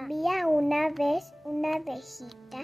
Había una vez una abejita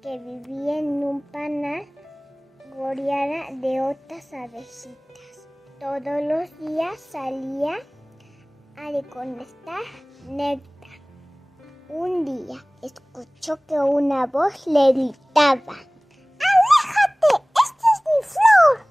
que vivía en un panal rodeada de otras abejitas. Todos los días salía a recolectar néctar. Un día escuchó que una voz le gritaba, ¡Aléjate! ¡Esta es mi flor!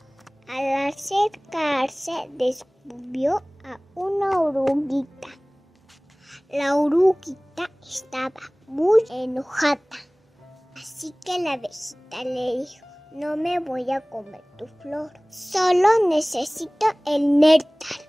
Al acercarse descubrió a una oruguita. La oruguita estaba muy enojada, así que la abejita le dijo, no me voy a comer tu flor, solo necesito el néctar.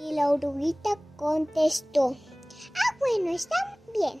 Y la oruguita contestó, ah, bueno, está bien.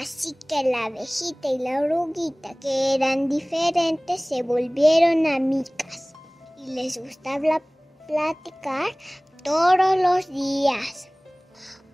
Así que la abejita y la oruguita, que eran diferentes, se volvieron amigas y les gustaba platicar todos los días.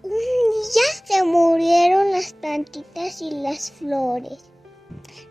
Día se murieron las plantitas y las flores.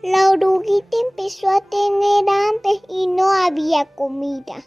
La oruguita empezó a tener hambre y no había comida.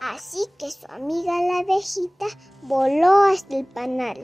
Así que su amiga la abejita voló hasta el panal.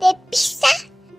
De pisa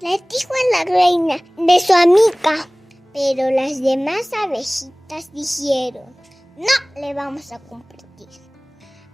le dijo a la reina de su amiga. Pero las demás abejitas dijeron, no le vamos a compartir.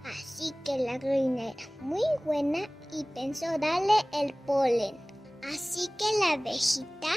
Así que la reina era muy buena y pensó darle el polen. Así que la abejita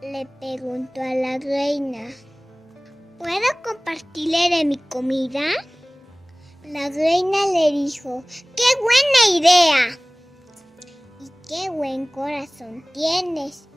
le preguntó a la reina, ¿puedo compartirle de mi comida? La reina le dijo, ¡qué buena idea! Y qué buen corazón tienes.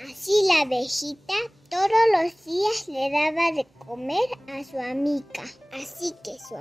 Así la abejita todos los días le daba de comer a su amiga. Así que su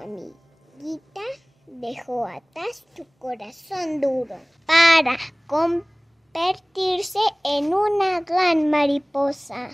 dejó atrás su corazón duro para convertirse en una gran mariposa.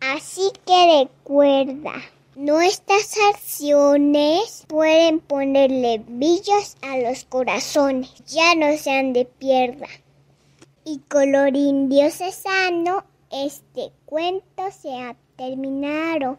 Así que recuerda, nuestras acciones pueden ponerle brillos a los corazones, ya no sean de pierda. Y colorín diocesano, este cuento se ha terminado.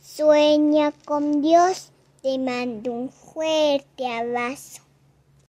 Sueña con Dios. Te mando un fuerte abrazo.